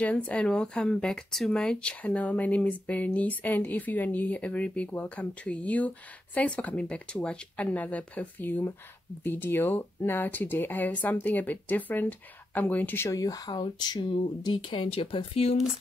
gents and welcome back to my channel. My name is bernice and if you are new here a very big welcome to you. Thanks for coming back to watch another perfume video. Now today i have something a bit different. I'm going to show you how to decant your perfumes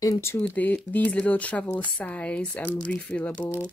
into the these little travel size um refillable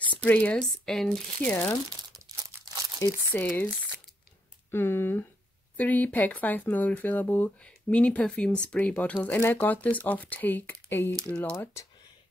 sprayers. And here it says um three pack 5 mil refillable mini perfume spray bottles. And i got this off take a lot.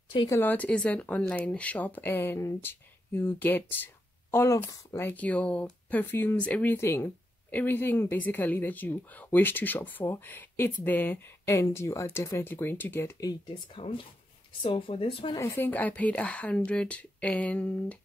Takealot is an online shop and you get all of like your perfumes everything everything basically that you wish to shop for. It's there and you are definitely going to get a discount. So for this one i think i paid a hundred and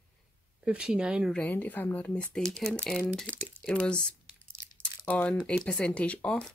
59 rand if i'm not mistaken and it was on a percentage off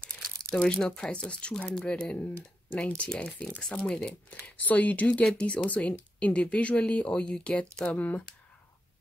the original price was 290 i think somewhere there. So you do get these also in individually or you get them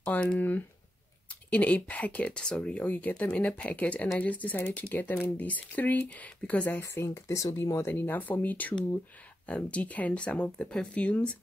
on in a packet sorry or you get them in a packet and i just decided to get them in these three because i think this will be more than enough for me to um, decant some of the perfumes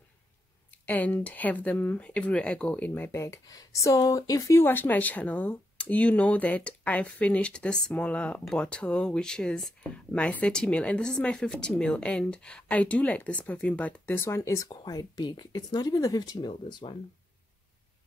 and have them everywhere i go in my bag. So if you watch my channel you know that I finished the smaller bottle which is my 30 mil and this is my 50 mil and I do like this perfume but this one is quite big. It's not even the 50 mil this one.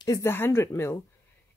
It's the 100 mil.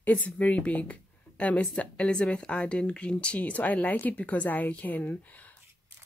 It's very big. Um it's the Elizabeth Arden green tea. So I like it because I can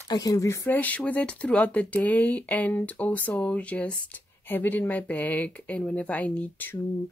I can refresh with it throughout the day and also just have it in my bag and whenever I need to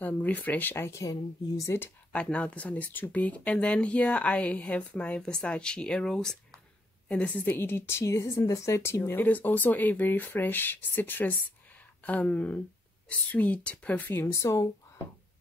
um, refresh I can use it but now this one is too big. And then here I have my Versace Eros. And this is the EDT this is in the 30 mil. It is also a very fresh citrus um sweet perfume. So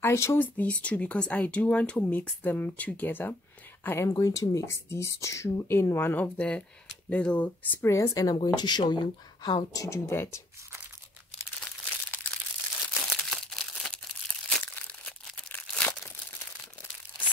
I chose these two because I do want to mix them together. I am going to mix these two in one of the little sprayers and I'm going to show you how to do that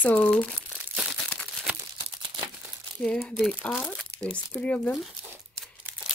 so here they are. There's three of them.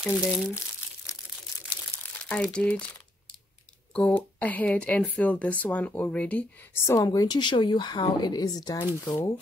And then I did go ahead and fill this one already. So I'm going to show you how it is done though.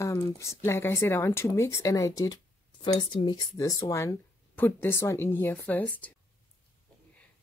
Um like I said I want to mix and I did first mix this one put this one in here first.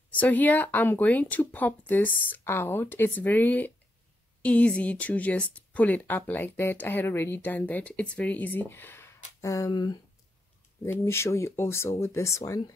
So here I'm going to pop this out. It's very easy to just pull it up like that. I had already done that. It's very easy. Um let me show you also with this one.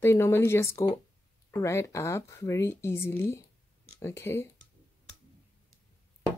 They normally just go right up very easily okay?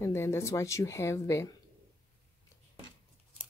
And then that's what you have there.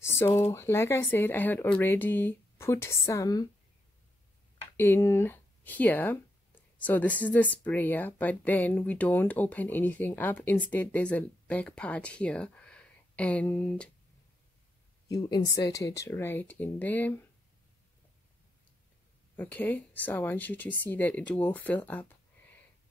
So like i said i had already put some in here so this is the sprayer but then we don't open anything up. Instead there's a back part here and you insert it right in there. Okay so i want you to see that it will fill up.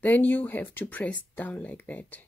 Then you have to press down like that.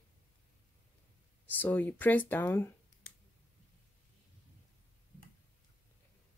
So you press down.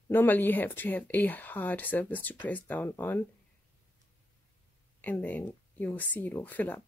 Normally you have to have a hard surface to press down on and then you'll see it will fill up.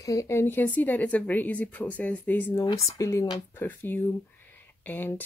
Okay and you can see that it's a very easy process. There's no spilling of perfume and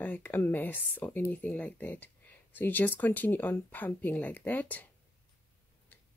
like a mess or anything like that. So you just continue on pumping like that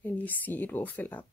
and you see it will fill up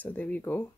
so there we go.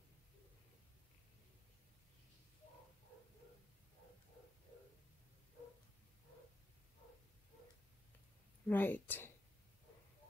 Right.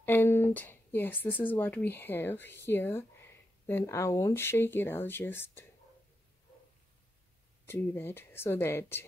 And yes this is what we have here. Then I won't shake it. I'll just do that so that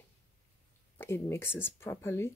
it mixes properly.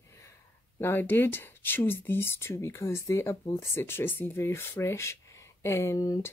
Now I did choose these two because they are both citrusy very fresh and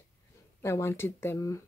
I wanted them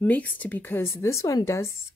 mixed because this one does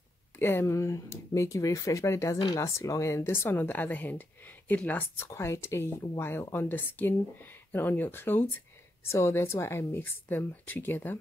um make you very fresh but it doesn't last long. And this one on the other hand it lasts quite a while on the skin and on your clothes. So that's why I mixed them together.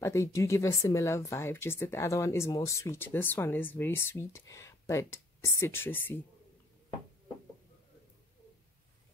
But they do give a similar vibe just that the other one is more sweet. This one is very sweet but citrusy.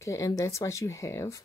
Okay and that's what you have.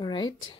All right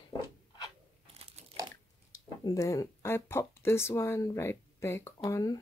then I pop this one right back on.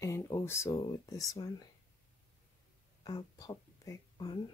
And also this one I'll pop back on.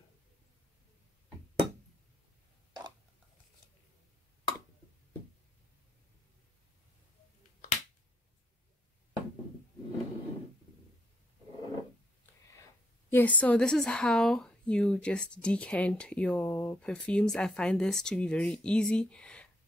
Yes so this is how you just decant your perfumes. I find this to be very easy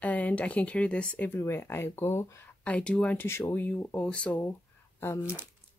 and i can carry this everywhere i go. I do want to show you also um,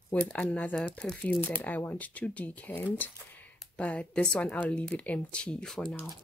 with another perfume that i want to decant but this one i'll leave it empty for now.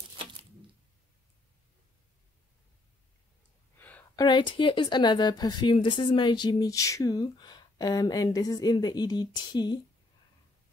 All right here is another perfume. This is my jimmy choo um, and this is in the edt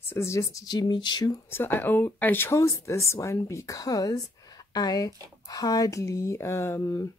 so it's just Jimmy Choo. So I I chose this one because I hardly um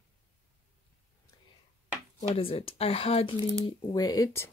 what is it? I hardly wear it.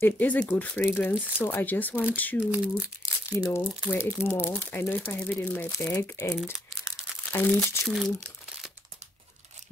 It is a good fragrance, so I just want to, you know, wear it more. I know if I have it in my bag and I need to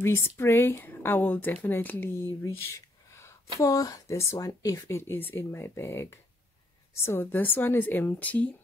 respray, I will definitely reach for this one if it is in my bag so this one is empty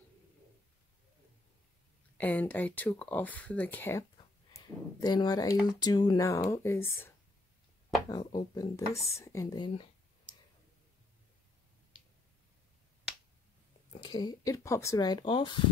and I took off the cap. Then what I'll do now is I'll open this and then okay it pops right off.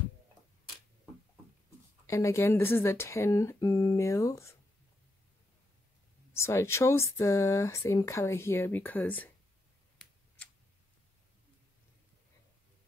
And again this is the 10 mils so I chose the same color here because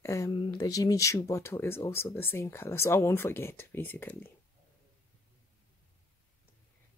um, the Jimmy Choo bottle is also the same color, so I won't forget, basically.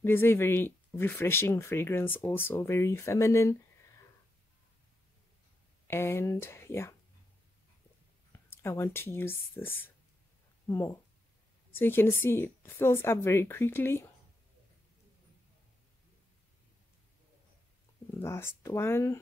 It is a very refreshing fragrance, also very feminine. And yeah, I want to use this more. So you can see it fills up very quickly. Last one.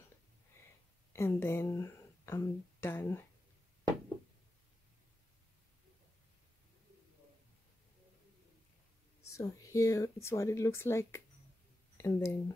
And then I'm done. So here it's what it looks like. And then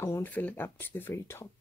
I won't fill it up to the very top.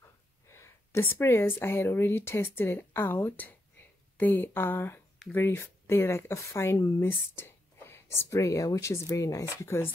The sprayers I had already tested it out. They are very they're like a fine mist sprayer which is very nice because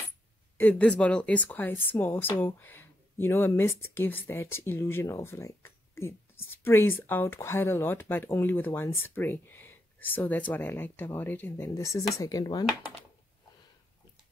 it, this bottle is quite small. So you know a mist gives that illusion of like it sprays out quite a lot but only with one spray so that's what I liked about it. And then this is the second one.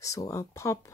So I'll pop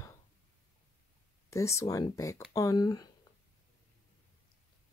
this one back on.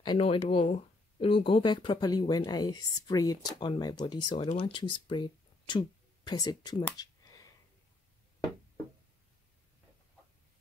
I know it will it will go back properly when I spray it on my body. So I don't want to spray it to press it too much.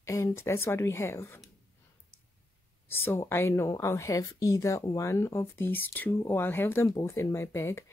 And that's what we have. So I know I'll have either one of these two or I'll have them both in my bag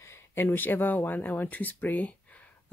and whichever one I want to spray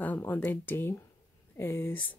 um, on that day is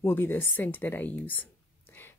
will be the scent that I use.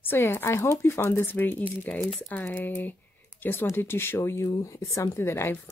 So yeah I hope you found this very easy guys. I just wanted to show you it's something that I've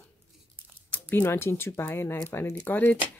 been wanting to buy and I finally got it.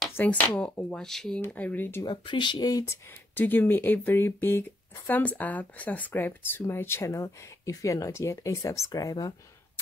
Thanks for watching. I really do appreciate. Do give me a very big thumbs up. Subscribe to my channel if you're not yet a subscriber.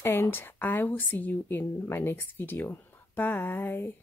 And I will see you in my next video. Bye.